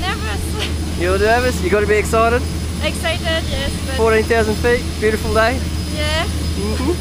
nervous? You're nervous? You got to be excited. Excited, yes. But 14,000 feet, beautiful day. yeah, Mm -hmm.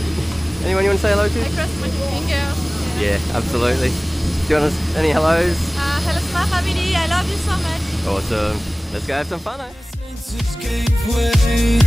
Anyone you want to say hello to? I crossed my fingers. Yeah, absolutely. Do you want us any hellos? Uh, hello, Smart Family. I love you so much. Awesome. Let's go have some fun, eh? Senses gave way,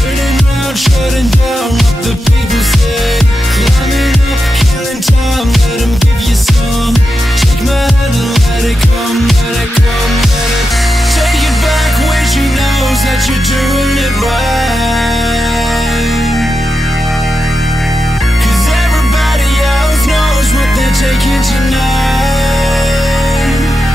turning round, shutting down what the people say. Climbing up, killing time, let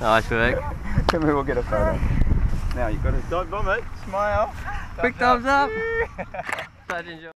Nice work. Then we will get a photo. Now you've got to don't vomit, smile. Quick thumbs up. Glad you enjoyed.